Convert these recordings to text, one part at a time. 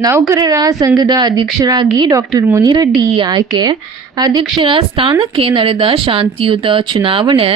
ನೌಕರರ ಸಂಘದ ಅಧ್ಯಕ್ಷರಾಗಿ ಡಾಕ್ಟರ್ ಮುನಿರೆಡ್ಡಿ ಆಯ್ಕೆ. ಅಧ್ಯಕ್ಷರ ಸ್ಥಾನಕ್ಕೆ ನಡೆದ ಶಾಂತಿಯುತ ಚುನಾವಣೆ.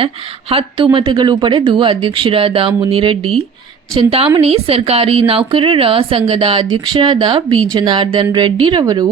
ಹತ್ತು ಮತಗಳು ಪಡೆದು ಅಧ್ಯಕ್ಷರಾದ ಮುನಿರೆಡ್ಡಿ. ಚಿಂತಾಮಣಿ ಸರ್ಕಾರಿ ನೌಕರರ ಸಂಘದ ಅಧ್ಯಕ್ಷರಾದ ಬಿ. ಜನಾರ್ದನ್ ರೆಡ್ಡಿರವರು.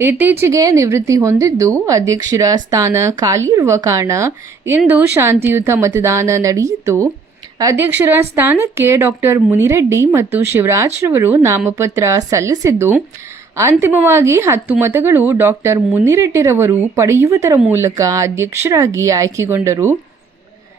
ಇತ್ತೀಚೆಗೆ ನಿವೃತ್ತಿ ಹೊಂದಿದ್ದು ಅಧ್ಯಕ್ಷರ ಸ್ಥಾನ ಖಾಲಿ ಇರುವ ಕಾರಣ ಇಂದು ಶಾಂತಿಯುತ ಮತದಾನ ನಡೆಯಿತು. ಅಧ್ಯಕ್ಷರ ಸ್ಥಾನಕ್ಕೆ ಡಾಕ್ಟರ್ ಮುನಿರೆಡ್ಡಿ ಮತ್ತು ಶಿವರಾಜ್ ರವರು ನಾಮಪತ್ರ ಸಲ್ಲಿಸಿದ್ದು, ಅಂತಿಮವಾಗಿ ಹತ್ತು ಮತಗಳು ಡಾಕ್ಟರ್ ಮುನಿರೆಡ್ಡಿರವರು ಪಡೆಯುವುದರ ಮೂಲಕ ಅಧ್ಯಕ್ಷರಾಗಿ ಆಯ್ಕೆಗೊಂಡರು.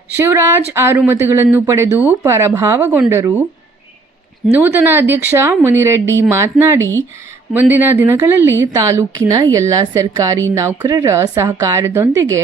ಶಿವರಾಜ್ ಆರು ಮತಗಳನ್ನು ಪಡೆದು ಪರಭಾವಗೊಂಡರು. ನೂತನ ಅಧ್ಯಕ್ಷ ಮುನಿರೆಡ್ಡಿ ಮಾತನಾಡಿ ಮುಂದಿನ ದಿನಗಳಲ್ಲಿ ತಾಲೂಕಿನ ಎಲ್ಲ ಸರ್ಕಾರಿ ನೌಕರರ ಸಹಕಾರದೊಂದಿಗೆ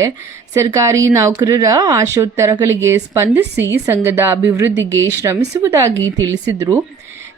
ಸರ್ಕಾರಿ ನೌಕರರ ಆಶೋತ್ತರಗಳಿಗೆ ಸ್ಪಂದಿಸಿ ಸಂಘದ ಅಭಿವೃದ್ಧಿಗೆ ಶ್ರಮಿಸುವುದಾಗಿ ತಿಳಿಸಿದರು.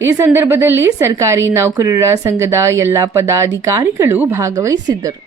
ಈ ಸಂದರ್ಭದಲ್ಲಿ ಸರ್ಕಾರಿ ನೌಕರರ ಸಂಘದ ಎಲ್ಲ ಪದಾಧಿಕಾರಿಗಳು ಭಾಗವಹಿಸಿದ್ದರು.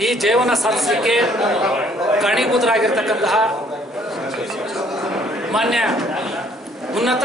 ಈ ಜಯವನ್ನು ಸಾಧಿಸಲಿಕ್ಕೆ ಕಾರಣೀಭೂತರಾಗಿರ್ತಕ್ಕಂತಹ ಮಾನ್ಯ ಉನ್ನತ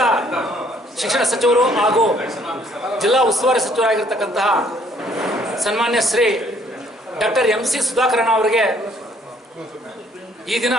ಶಿಕ್ಷಣ ಸಚಿವರು ಹಾಗೂ ಜಿಲ್ಲಾ ಉಸ್ತುವಾರಿ ಸಚಿವರಾಗಿರ್ತಕ್ಕಂತಹ ಸನ್ಮಾನ್ಯ Shri doctor M C Sudhakaran ಅವರಿಗೆ ಈ ದಿನ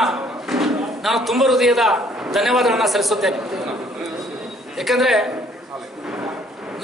ನಾನು ತುಂಬ ಹೃದಯದ ಧನ್ಯವಾದಗಳನ್ನು ಸಲ್ಲಿಸುತ್ತೇನೆ. ಏಕೆಂದರೆ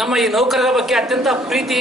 ನಮ್ಮ ಈ ನೌಕರರ ಬಗ್ಗೆ ಅತ್ಯಂತ ಪ್ರೀತಿ,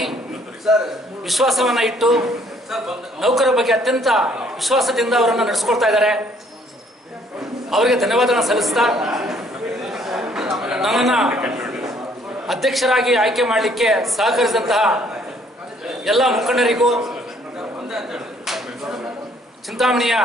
ವಿಶ್ವಾಸವನ್ನು ಇಟ್ಟು ನೌಕರರ ಬಗ್ಗೆ ಅತ್ಯಂತ ವಿಶ್ವಾಸದಿಂದ ಅವರನ್ನು ನಡೆಸ್ಕೊಳ್ತಾ ಇದ್ದಾರೆ. ಅವರಿಗೆ ಧನ್ಯವಾದಗಳನ್ನು ಸಲ್ಲಿಸ್ತಾ ನನ್ನನ್ನು ಅಧ್ಯಕ್ಷರಾಗಿ ಆಯ್ಕೆ ಮಾಡಲಿಕ್ಕೆ ಸಹಕರಿಸಿದಂತಹ ಎಲ್ಲ ಮುಖಂಡರಿಗೂ ಚಿಂತಾಮಣಿಯ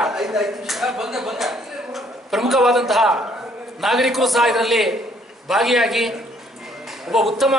ಪ್ರಮುಖವಾದಂತಹ ನಾಗರಿಕರು ಸಹ ಇದರಲ್ಲಿ ಭಾಗಿಯಾಗಿ ಒಬ್ಬ ಉತ್ತಮ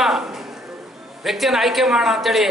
ವ್ಯಕ್ತಿಯನ್ನು ಆಯ್ಕೆ ಮಾಡೋಣ ಅಂತೇಳಿ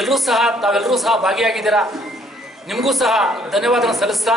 ಎಲ್ಲರೂ ಸಹ ತಾವೆಲ್ಲರೂ ಸಹ ಭಾಗಿಯಾಗಿದ್ದೀರಾ? ನಿಮಗೂ ಸಹ ಧನ್ಯವಾದ ಸಲ್ಲಿಸ್ತಾ.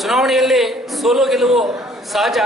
ಚುನಾವಣೆಯಲ್ಲಿ ಸೋಲು ಗೆಲುವು ಸಹಜ.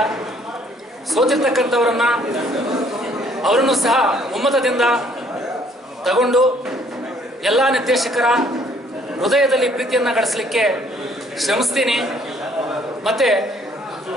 ಸೋತಿರ್ತಕ್ಕಂಥವರನ್ನ ಅವರನ್ನು ಸಹ ಒಮ್ಮತದಿಂದ ತಗೊಂಡು ಎಲ್ಲ ನಿರ್ದೇಶಕರ ಹೃದಯದಲ್ಲಿ ಪ್ರೀತಿಯನ್ನು ಗಳಿಸಲಿಕ್ಕೆ ಶ್ರಮಿಸ್ತೀನಿ. ಮತ್ತು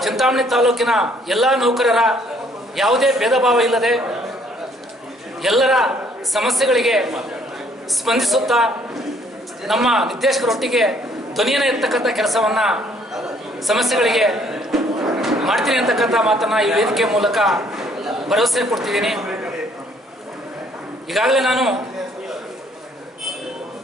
ಚಿಂತಾಮಣಿ ತಾಲೂಕಿನ ಎಲ್ಲ ನೌಕರರ ಯಾವುದೇ ಭೇದ ಭಾವ ಇಲ್ಲದೆ ಎಲ್ಲರ ಸಮಸ್ಯೆಗಳಿಗೆ ಸ್ಪಂದಿಸುತ್ತಾ ನಮ್ಮ ನಿರ್ದೇಶಕರೊಟ್ಟಿಗೆ ಧ್ವನಿಯನ್ನು ಇರ್ತಕ್ಕಂಥ ಕೆಲಸವನ್ನು ಸಮಸ್ಯೆಗಳಿಗೆ ಮಾಡ್ತೀನಿ ಅಂತಕ್ಕಂಥ ಮಾತನ್ನು ಈ ವೇದಿಕೆ ಮೂಲಕ ಭರವಸೆ ಕೊಡ್ತಿದ್ದೀನಿ. ಈಗಾಗಲೇ ನಾನು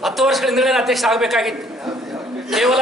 ಹತ್ತು ವರ್ಷಗಳಿಂದಲೇ ಅಧ್ಯಕ್ಷ ಆಗಬೇಕಾಗಿತ್ತು. ಕೇವಲ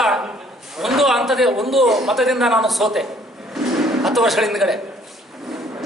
ಒಂದು ಹಂತದ, ಒಂದು ಮತದಿಂದ ನಾನು ಸೋತೆ ಹತ್ತು ವರ್ಷಗಳ ಹಿಂದ್ಗಡೆ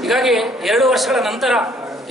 ಹೀಗಾಗಿ ಎರಡು ವರ್ಷಗಳ ನಂತರ,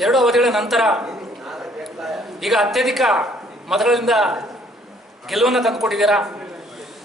ಎರಡು ಅವಧಿಗಳ ನಂತರ ಈಗ ಅತ್ಯಧಿಕ ಮತಗಳಿಂದ ಗೆಲುವನ್ನು ತಂದುಕೊಟ್ಟಿದ್ದೀರಾ?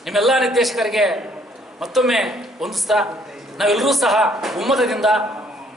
ನಿಮ್ಮೆಲ್ಲ ನಿರ್ದೇಶಕರಿಗೆ ಮತ್ತೊಮ್ಮೆ ಹೊಂದಿಸ್ತಾ ನಾವೆಲ್ಲರೂ ಸಹ ಒಮ್ಮತದಿಂದ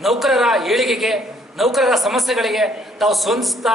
ನೌಕರರ ಏಳಿಗೆಗೆ, ನೌಕರರ ಸಮಸ್ಯೆಗಳಿಗೆ ತಾವು ಸ್ಪಂದಿಸ್ತಾ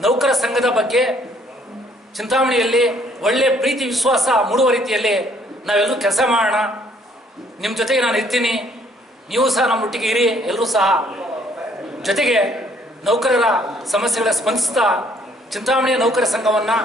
ನೌಕರ ಸಂಘದ ಬಗ್ಗೆ ಚಿಂತಾಮಣಿಯಲ್ಲಿ ಒಳ್ಳೆಯ ಪ್ರೀತಿ, ವಿಶ್ವಾಸ ಮೂಡುವ ರೀತಿಯಲ್ಲಿ ನಾವೆಲ್ಲರೂ ಕೆಲಸ ಮಾಡೋಣ. ನಿಮ್ಮ ಜೊತೆಗೆ ನಾನು ಇರ್ತೀನಿ. ನೀವು ಸಹ ನಮ್ಮೊಟ್ಟಿಗೆ ಇರಿ. ಎಲ್ಲರೂ ಸಹ ಜೊತೆಗೆ ನೌಕರರ ಸಮಸ್ಯೆಗಳ ಸ್ಪಂದಿಸ್ತಾ ಚಿಂತಾಮಣಿಯ ನೌಕರ ಸಂಘವನ್ನು,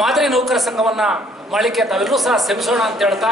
ಮಾದರಿ ನೌಕರ ಸಂಘವನ್ನು ಮಾಡಲಿಕ್ಕೆ ತಾವೆಲ್ಲರೂ ಸಹ ಶ್ರಮಿಸೋಣ ಅಂತ ಹೇಳ್ತಾ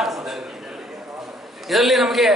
ಇದರಲ್ಲಿ ನಮಗೆ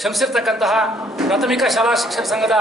ಶ್ರಮಿಸಿರ್ತಕ್ಕಂತಹ ಪ್ರಾಥಮಿಕ ಶಾಲಾ ಶಿಕ್ಷಕ ಸಂಘದ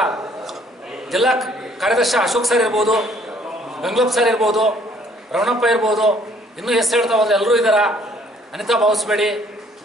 ಜಿಲ್ಲಾ ಕಾರ್ಯದರ್ಶಿ ಅಶೋಕ್ ಸರ್ ಇರ್ಬೋದು ಬೆಂಗಳೂರು ಸರ್ ಇರ್ಬೋದು, ರಮಣಪ್ಪ ಇರ್ಬೋದು, ಇನ್ನೂ ಹೆಸರು ಹೇಳ್ತಾ ಹೋದ್ರೆ ಎಲ್ಲರೂ ಇದ್ದಾರ ಅನಿತಾ ಭಾವಿಸ್ಬೇಡಿ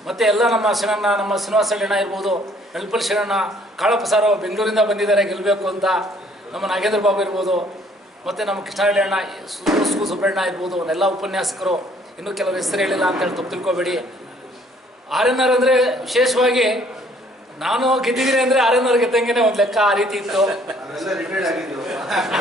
ಮತ್ತು ಎಲ್ಲ ನಮ್ಮ ಶಿವಣ್ಣ ನಮ್ಮ ಶ್ರೀನಿವಾಸ ಅಣ್ಣ ಇರ್ಬೋದು ಎಳ್ಪಲ್ ಶಿವಣ್ಣ ಕಾಳಪ್ಪ ಸಾರು ಬೆಂಗಳೂರಿಂದ ಬಂದಿದ್ದಾರೆ ಗೆಲ್ಲಬೇಕು ಅಂತ. ನಮ್ಮ ನಾಗೇಂದ್ರ ಬಾಬು ಇರ್ಬೋದು ಮತ್ತು ನಮ್ಮ ಕೃಷ್ಣಹಳ್ಳಿ ಅಣ್ಣ ಸುಸ್ಕು ಸುಬ್ಬಣ್ಣ ಇರ್ಬೋದು ಅವನ್ನೆಲ್ಲ ಉಪನ್ಯಾಸಕರು. ಇನ್ನೂ ಕೆಲವರು ಹೆಸರು ಹೇಳಿಲ್ಲ ಅಂತ ಹೇಳಿ ತಪ್ಪು ತಿಳ್ಕೊಬೇಡಿ ಆರ್ ಎನ್ ಆರ್ ಅಂದರೆ ವಿಶೇಷವಾಗಿ ನಾನು ಗೆದ್ದಿದ್ದೀನಿ ಅಂದರೆ ಆರ್ ಎನ್ ಆರ್ ಗೆದ್ದಂಗೆ ಒಂದು ಲೆಕ್ಕ ಆ ರೀತಿ ಇತ್ತು.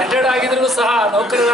ರಿಟೈರ್ಡ್ ಆಗಿದ್ರು ಸಹ ನೌಕರರ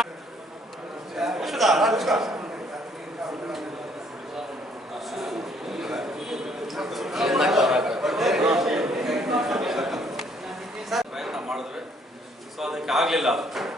ಸೊ ಅದಕ್ಕೆ ಆಗಲಿಲ್ಲ.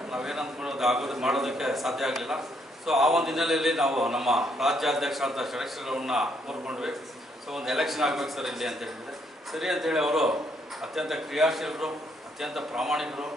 ನಾವೇನು ಅಂದ್ಕೊಳ್ಳೋದು ಆಗೋದು ಮಾಡೋದಕ್ಕೆ ಸಾಧ್ಯ ಆಗಲಿಲ್ಲ. ಸೊ ಆ ಒಂದು ಹಿನ್ನೆಲೆಯಲ್ಲಿ ನಾವು ನಮ್ಮ ರಾಜ್ಯಾಧ್ಯಕ್ಷ ಅಂತ ಷಡಕ್ಷರವನ್ನ ಕೋರ್ಕೊಂಡ್ವಿ ಸೊ ಒಂದು ಎಲೆಕ್ಷನ್ ಆಗ್ಬೇಕು ಸರ್ ಇಲ್ಲಿ ಅಂತ ಹೇಳಿದ್ರೆ. ಸರಿ ಅಂತೇಳಿ ಅವರು ಅತ್ಯಂತ ಕ್ರಿಯಾಶೀಲರು, ಅತ್ಯಂತ ಪ್ರಾಮಾಣಿಕರು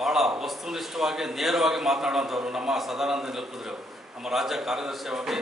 ಭಾಳ ವಸ್ತುನಿಷ್ಠವಾಗಿ, ನೇರವಾಗಿ ಮಾತನಾಡುವಂಥವ್ರು ನಮ್ಮ ಸದಾನಂದ ನಿಲುಪುದ್ರಿ ಅವರು. ನಮ್ಮ ರಾಜ್ಯ ಕಾರ್ಯದರ್ಶಿಯಾಗಿ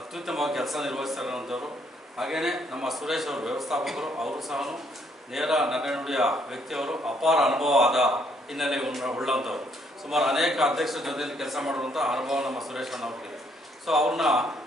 ಅತ್ಯುತ್ತಮವಾಗಿ ಕೆಲಸ ನಿರ್ವಹಿಸ್ತಾರಂಥವ್ರು ಹಾಗೆಯೇ ನಮ್ಮ ಸುರೇಶ್ ಅವರು ವ್ಯವಸ್ಥಾಪಕರು, ಅವರು ಸಹ ನೇರ ನಡೆನುಡಿಯ ವ್ಯಕ್ತಿಯವರು ಅಪಾರ ಅನುಭವ ಆದ ಹಿನ್ನೆಲೆ ಉಳ್ಳ- ಉಳ್ಳಂಥವ್ರು. ಸುಮಾರು ಅನೇಕ ಅಧ್ಯಕ್ಷರ ಜೊತೆಯಲ್ಲಿ ಕೆಲಸ ಮಾಡುವಂಥ ಅನುಭವ ನಮ್ಮ ಸುರೇಶ್ ಅಣ್ಣ ಅವ್ರಿಗೆ ಸೊ ಅವ್ರನ್ನ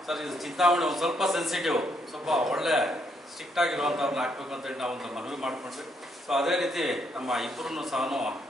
ಸರ್, ಇದು ಚಿಂತಾಮಣಿ ಒಂದು ಸ್ವಲ್ಪ ಸೆನ್ಸಿಟಿವ್ ಸ್ವಲ್ಪ ಒಳ್ಳೆ ಸ್ಟ್ರಿಕ್ಟ್ ಆಗಿರುವಂಥವ್ರನ್ನ ಹಾಕ್ಬೇಕು ಅಂತೇಳಿ ನಾವು ಒಂದು ಮನವಿ ಮಾಡಿಕೊಂಡ್ವಿ. ಸೊ ಅದೇ ರೀತಿ ನಮ್ಮ ಇಬ್ಬರನ್ನು ಸಹ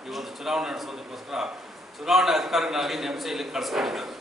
ಈ ಒಂದು ಚುನಾವಣೆ ನಡೆಸೋದಕ್ಕೋಸ್ಕರ ಚುನಾವಣೆ ಅಧಿಕಾರಿಗಳಾಗಿ ನೇಮಿಸಿ ಇಲ್ಲಿ ಕಳಿಸ್ಕೊಂಡಿದ್ದಾರೆ.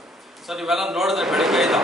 ಸೊ ನೀವೆಲ್ಲ ನೋಡಿದ್ರೆ ಇಲ್ಲ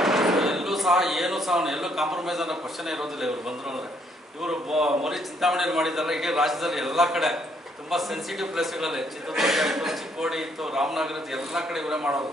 ಎಲ್ಲೂ ಸಹ, ಏನು ಸಹ, ಎಲ್ಲೂ ಕಾಂಪ್ರಮೈಸ್ ಅನ್ನೋ ಕ್ವಶನೇ ಇರೋದಿಲ್ಲ ಇವರು ಬಂದರು ಅಂದರೆ. ಇವರು ಮೊರಿ ಚಿಂತಾಮಣಿಯಲ್ಲಿ ಮಾಡಿದ್ದಾರೆ. ಇಡೀ ರಾಜ್ಯದಲ್ಲಿ ಎಲ್ಲ ಕಡೆ ತುಂಬ ಸೆನ್ಸಿಟಿವ್ ಪ್ಲೇಸ್ಗಳಲ್ಲಿ ಚಿತ್ರದುರ್ಗ ಇತ್ತು ಚಿಕ್ಕೋಡಿ, ಇತ್ತು, ರಾಮನಗರ ಇತ್ತು ಎಲ್ಲ ಕಡೆ ಇವರೇ ಮಾಡೋದು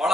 ಭಾಳ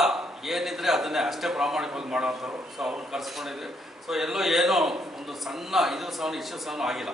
ಏನಿದ್ರೆ ಅದನ್ನೇ ಅಷ್ಟೇ ಪ್ರಾಮಾಣಿಕವಾಗಿ ಮಾಡೋವಂಥವ್ರು. ಸೊ ಅವ್ರನ್ನ ಕರ್ಸ್ಕೊಂಡಿದ್ವಿ. ಸೊ ಎಲ್ಲೋ ಏನೋ ಒಂದು ಸಣ್ಣ ಇದು ಸಹ ಇಶ್ಯೂ ಸಹ ಆಗಿಲ್ಲ.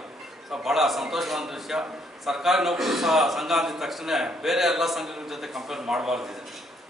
ಸೊ ಭಾಳ ಸಂತೋಷವಾದ ವಿಷಯ. ಸರ್ಕಾರಿ ನೌಕರರು ಸಹ ಸಂಘ ಅಂದಿದ ತಕ್ಷಣ ಬೇರೆ ಎಲ್ಲ ಸಂಘಗಳ ಜೊತೆ ಕಂಪೇರ್ ಮಾಡಬಾರ್ದಿದೆ.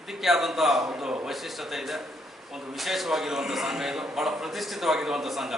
ಇದಕ್ಕೆ ಆದಂಥ ಒಂದು ವೈಶಿಷ್ಟ್ಯತೆ ಇದೆ. ಒಂದು ವಿಶೇಷವಾಗಿರುವಂಥ ಸಂಘ ಇದು. ಭಾಳ ಪ್ರತಿಷ್ಠಿತವಾಗಿರುವಂಥ ಸಂಘ.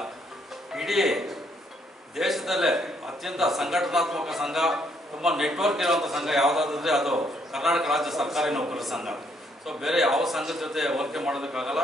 ಇಡೀ ದೇಶದಲ್ಲೇ ಅತ್ಯಂತ ಸಂಘಟನಾತ್ಮಕ ಸಂಘ, ತುಂಬ ನೆಟ್ವರ್ಕ್ ಇರುವಂಥ ಸಂಘ ಯಾವುದಾದ್ರೆ ಅದು ಕರ್ನಾಟಕ ರಾಜ್ಯ ಸರ್ಕಾರಿ ನೌಕರರ ಸಂಘ. ಸೊ ಬೇರೆ ಯಾವ ಸಂಘದ ಜೊತೆ ಹೋಲಿಕೆ ಮಾಡೋದಕ್ಕಾಗಲ್ಲ.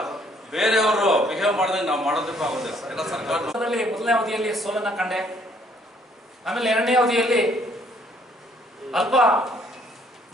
ಬೇರೆಯವರು ಬಿಹೇವ್ ಮಾಡಿದ್ರೆ ನಾವು ಮಾಡೋದಕ್ಕೂ ಆಗೋದಿಲ್ಲ ಎಲ್ಲ ಸರ್ಕಾರದಲ್ಲಿ ಮೊದಲನೇ ಅವಧಿಯಲ್ಲಿ ಸೋಲನ್ನ ಕಂಡೆ. ಆಮೇಲೆ ಎರಡನೇ ಅವಧಿಯಲ್ಲಿ ಅಲ್ಪ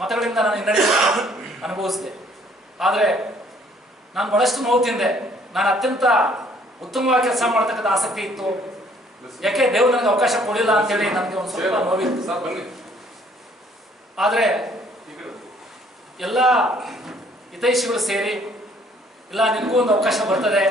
ಮತಗಳಿಂದ ನಾನು ಹಿನ್ನಡೆ ಅನುಭವಿಸಿದೆ. ಆದರೆ ನಾನು ಬಹಳಷ್ಟು ನೋವು ತಿಂದೆ. ನಾನು ಅತ್ಯಂತ ಉತ್ತಮವಾಗಿ ಕೆಲಸ ಮಾಡ್ತಕ್ಕಂಥ ಆಸಕ್ತಿ ಇತ್ತು. ಯಾಕೆ ದೇವ್ರು ನನಗೆ ಅವಕಾಶ ಕೊಡಿಲ್ಲ ಅಂತೇಳಿ ನನಗೆ ಒಂದು ಸ್ವಲ್ಪ ನೋವಿತ್ತು. ಆದರೆ ಎಲ್ಲ ಹಿತೈಷಿಗಳು ಸೇರಿ ಇಲ್ಲ ನಿನಗೂ ಒಂದು ಅವಕಾಶ ಬರ್ತದೆ.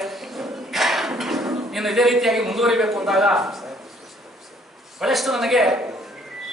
ನೀನು ಇದೇ ರೀತಿಯಾಗಿ ಮುಂದುವರಿಬೇಕು ಅಂದಾಗ ಬಹಳಷ್ಟು ನನಗೆ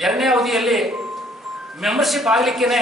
ಎರಡನೇ ಅವಧಿಯಲ್ಲಿ ಮೆಂಬರ್ಶಿಪ್ ಆಗ್ಲಿಕ್ಕೇನೆ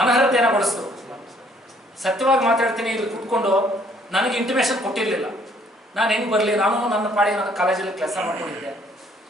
ಅನರ್ಹತೆಯನ್ನು ಬಳಸ್ತು ಸತ್ಯವಾಗಿ ಮಾತಾಡ್ತೀನಿ ಇಲ್ಲಿ ಕುತ್ಕೊಂಡು ನನಗೆ ಇಂಟಿಮೇಷನ್ ಕೊಟ್ಟಿರಲಿಲ್ಲ. ನಾನು ಹೆಂಗೆ ಬರಲಿ? ನಾನು ನನ್ನ ಪಾಡಿ ನನ್ನ ಕಾಲೇಜಲ್ಲಿ ಕೆಲಸ ಮಾಡ್ಕೊಂಡಿದ್ದೆ.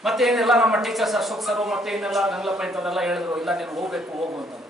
ಮತ್ತೆ ಏನೆಲ್ಲ ನಮ್ಮ ಟೀಚರ್ಸ್ ಅಶೋಕ್ ಸರ್ ಮತ್ತೆ ಏನೆಲ್ಲ ಗಂಗಲಪ್ಪ ಇಂಥದ್ದೆಲ್ಲ ಹೇಳಿದ್ರು, ಇಲ್ಲ, ನೀನು ಹೋಗ್ಬೇಕು, ಹೋಗು ಅಂತಂದ್ರು.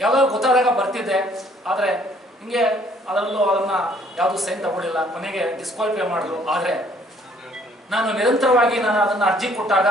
ಯಾವಾಗ ಗೊತ್ತಾದಾಗ ಬರ್ತಿದ್ದೆ. ಆದರೆ ಹಿಂಗೆ ಅದರಲ್ಲೂ ಅದನ್ನ ಯಾವುದು ಸೈನ್ ತಗೊಳ್ಳಿಲ್ಲ ಕೊನೆಗೆ ಡಿಸ್ಕ್ವಾಲಿಫೈ ಮಾಡಿದ್ರು. ಆದರೆ ನಾನು ನಿರಂತರವಾಗಿ ನಾನು ಅದನ್ನ ಅರ್ಜಿ ಕೊಟ್ಟಾಗ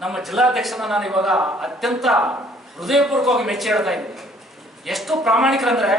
ನಮ್ಮ ಜಿಲ್ಲಾಧ್ಯಕ್ಷನ ನಾನು ಇವಾಗ ಅತ್ಯಂತ ಹೃದಯಪೂರ್ವಕವಾಗಿ ಮೆಚ್ಚಿ ಹೇಳ್ತಾ ಇದ್ದೀನಿ. ಎಷ್ಟು ಪ್ರಾಮಾಣಿಕರಂದ್ರೆ,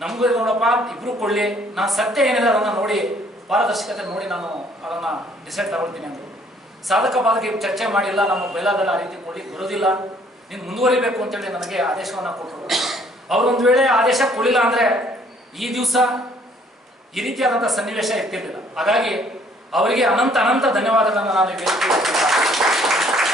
ನಮಗೂ ನೋಡಪ್ಪ, ಇಬ್ರು ಕೊಳ್ಳಿ ನಾನು ಸತ್ಯ ಏನಿದೆ ಅದನ್ನು ನೋಡಿ ಪಾರದರ್ಶಕತೆ ನೋಡಿ ನಾನು ಅದನ್ನ ಡಿಸೈಡ್ ತಗೊಳ್ತೀನಿ ಅಂದ್ರು. ಸಾಧಕ ಬಾಧಕ ಚರ್ಚೆ ಮಾಡಿಲ್ಲ, ನಮ್ಮ ಬೈಲಾದಲ್ಲಿ ಆ ರೀತಿ ಕೊಡಿ ಬರೋದಿಲ್ಲ. ನೀನು ಮುಂದುವರಿಬೇಕು ಅಂತೇಳಿ ನನಗೆ ಆದೇಶವನ್ನ ಕೊಟ್ಟರು ಅವರೊಂದು ವೇಳೆ ಆದೇಶ ಕೊಡಲಿಲ್ಲ ಅಂದ್ರೆ ಈ ದಿವಸ ಈ ರೀತಿಯಾದಂಥ ಸನ್ನಿವೇಶ ಇರ್ತಿರ್ಲಿಲ್ಲ ಹಾಗಾಗಿ ಅವರಿಗೆ ಅನಂತ ಅನಂತ ಧನ್ಯವಾದಗಳನ್ನು ನಾನು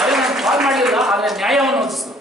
ಅದೇ ನಾನು ಕಾಲ್ ಮಾಡಲಿಲ್ಲ ಆದರೆ ನ್ಯಾಯವನ್ನು ಒದಿಸಿದ್ರು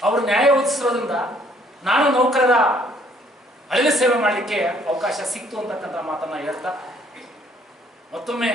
ಅವರು ನ್ಯಾಯ ಒದಿಸಿರೋದ್ರಿಂದ ನಾನು ನೌಕರರ ಅಳಿಲು ಸೇವೆ ಮಾಡಲಿಕ್ಕೆ ಅವಕಾಶ ಸಿಕ್ತು ಅಂತಕ್ಕಂಥ ಮಾತನ್ನು ಹೇಳ್ತಾ ಮತ್ತೊಮ್ಮೆ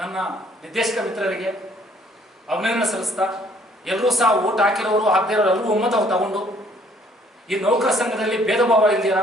ನನ್ನ ನಿರ್ದೇಶಕ ಮಿತ್ರರಿಗೆ ಅಭಿನಂದನೆ ಸಲ್ಲಿಸ್ತಾ ಎಲ್ಲರೂ ಸಹ ಓಟ್ ಹಾಕಿರೋರು, ಹಾಕ್ದಿರೋರು ಎಲ್ಲರೂ ಒಮ್ಮತ ತಗೊಂಡು ಈ ನೌಕರ ಸಂಘದಲ್ಲಿ ಭೇದ ಭಾವ ಇಲ್ದಿರಾ?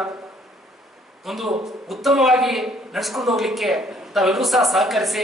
ಒಂದು ಉತ್ತಮವಾಗಿ ನಡೆಸ್ಕೊಂಡು ಹೋಗ್ಲಿಕ್ಕೆ ತಾವೆಲ್ಲರೂ ಸಹ ಸಹಕರಿಸಿ,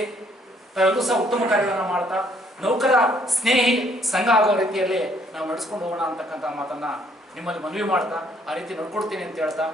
ತಾವೆಲ್ಲರೂ ಸಹ ಉತ್ತಮ ಕಾರ್ಯಗಳನ್ನು ಮಾಡ್ತಾ, ನೌಕರ ಸ್ನೇಹಿ ಸಂಘ ಆಗೋ ರೀತಿಯಲ್ಲಿ ನಾವು ನಡೆಸ್ಕೊಂಡು ಹೋಗೋಣ ಅಂತಕ್ಕಂಥ ಮಾತನ್ನ ನಿಮ್ಮಲ್ಲಿ ಮನವಿ ಮಾಡ್ತಾ ಆ ರೀತಿ ನೋಡ್ಕೊಡ್ತೀನಿ ಅಂತ ಹೇಳ್ತಾ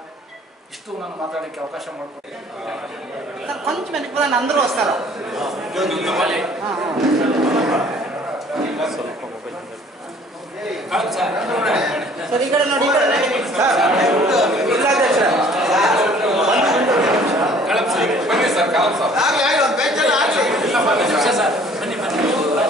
ಇಷ್ಟು ನಾನು ಮಾತಾಡೋಕ್ಕೆ ಅವಕಾಶ ಮಾಡಿಕೊಡ್ತೀನಿ